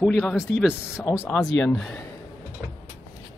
Polyraches Dives aus Asien.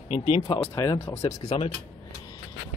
In dem Fall aus Thailand, auch selbst gesammelt.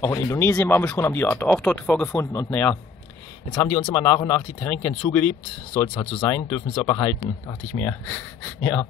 Auch in Indonesien waren wir schon, haben die auch dort vorgefunden. Und naja, jetzt haben die uns immer nach und nach die Tränken zugewebt. Soll es halt so sein, dürfen sie aber halten, dachte ich mir. ja.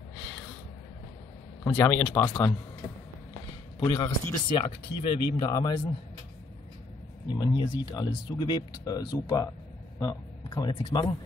Und sie haben ihren Spaß dran. Polyraches Dives, sehr aktive, webende Ameisen. Wie man hier sieht, alles zugewebt. Äh, super. Ja, kann man jetzt nichts machen.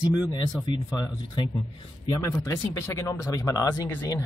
Sie mögen es auf jeden Fall, also die Tränken. Wir haben einfach Dressingbecher genommen, das habe ich mal in Asien gesehen.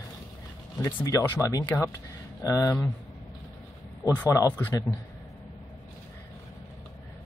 Im letzten Video auch schon mal erwähnt gehabt. Ähm, und vorne aufgeschnitten.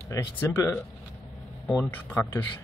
Recht simpel und praktisch.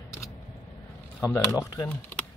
Haben da ein Loch drin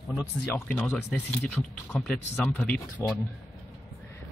und nutzen sie auch genauso als Nest. Die sind jetzt schon komplett zusammen verwebt worden.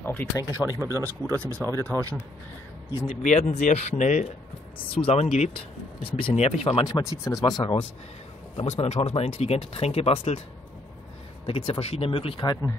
Auch die Tränken schauen nicht mehr besonders gut aus, die müssen wir auch wieder tauschen. Die sind, werden sehr schnell zusammengewebt. Ist ein bisschen nervig, weil manchmal zieht es dann das Wasser raus. Da muss man dann schauen, dass man intelligente Tränke bastelt. Da gibt es ja verschiedene Möglichkeiten.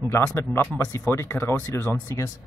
Ein Glas mit einem Lappen, was die Feuchtigkeit rauszieht oder sonstiges.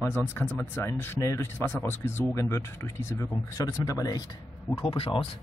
Weil sonst kann es immer sein, schnell durch das Wasser rausgesogen wird, durch diese Wirkung. Das schaut jetzt mittlerweile echt utopisch aus.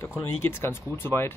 Der Kolonie geht es ganz gut soweit.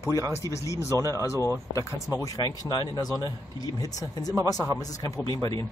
Polyraris Diebes lieben Sonne, also da kannst du mal ruhig reinknallen in der Sonne. Die lieben Hitze. Wenn sie immer Wasser haben, ist es kein Problem bei denen.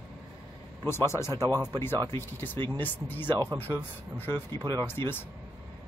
Bloß Wasser ist halt dauerhaft bei dieser Art wichtig, deswegen nisten diese auch im Schiff, im Schiff die Polyrax divis,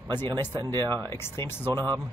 weil sie ihre Nester in der extremsten Sonne haben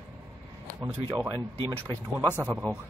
und natürlich auch einen dementsprechend hohen Wasserverbrauch.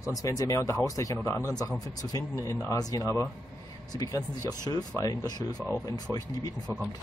Sonst wären sie mehr unter Hausdächern oder anderen Sachen zu finden in Asien, aber sie begrenzen sich aufs Schilf, weil das Schilf auch in feuchten Gebieten vorkommt.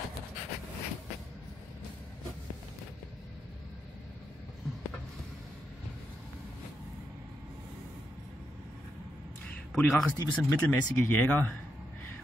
Polyraches Diebe sind mittelmäßige Jäger.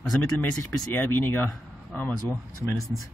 Also mittelmäßig bis eher weniger. Aber mal so, zumindest.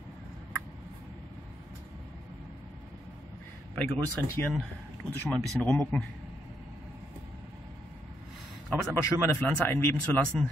Bei größeren Tieren tun sie schon mal ein bisschen rummucken. Aber es ist einfach schön, mal eine Pflanze einweben zu lassen.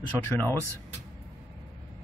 Das schaut schön aus.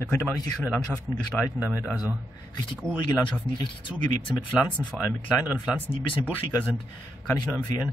Da könnte man richtig schöne Landschaften gestalten damit. Also richtig urige Landschaften, die richtig zugewebt sind mit Pflanzen vor allem, mit kleineren Pflanzen, die ein bisschen buschiger sind. Kann ich nur empfehlen.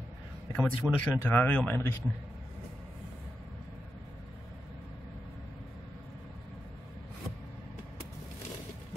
Da kann man sich wunderschön ein Terrarium einrichten.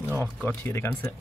Oh Gott, hier der ganze,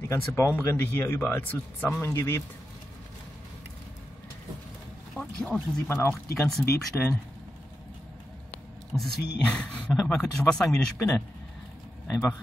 die ganze Baumrinde hier überall zusammengewebt. Und hier unten sieht man auch die ganzen Webstellen. Es ist wie, man könnte schon fast sagen, wie eine Spinne. Einfach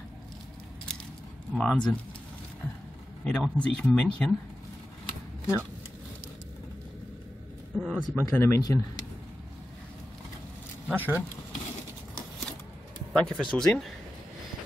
Wahnsinn. Hier da unten sehe ich Männchen. Ja, da sieht man kleine Männchen. Na schön. Danke fürs Zusehen.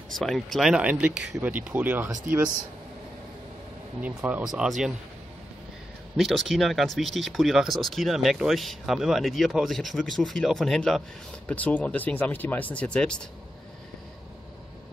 Das war ein kleiner Einblick über die Polyrachas dives. In dem Fall aus Asien. Nicht aus China, ganz wichtig. Polyraches aus China, merkt euch, haben immer eine Diapause. Ich habe schon wirklich so viele auch von Händler bezogen und deswegen sammle ich die meistens jetzt selbst.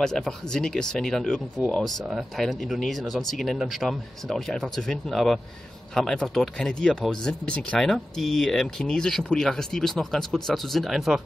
Weil es einfach sinnig ist, wenn die dann irgendwo aus äh, Thailand, Indonesien oder sonstigen Ländern stammen. Sind auch nicht einfach zu finden, aber haben einfach dort keine Diapause, sind ein bisschen kleiner. Die ähm, chinesischen Polyraches Dibis noch ganz kurz dazu sind einfach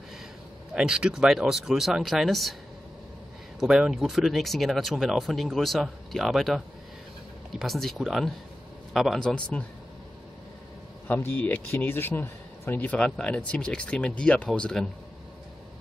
ein Stück weitaus größer, ein kleines. Wobei man die gut füttert, die nächsten Generationen werden auch von denen größer, die Arbeiter. Die passen sich gut an. Aber ansonsten haben die chinesischen von den Lieferanten eine ziemlich extreme Diapause drin.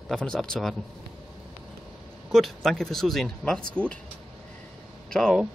Davon ist abzuraten. Gut, danke fürs Zusehen. Macht's gut. Ciao.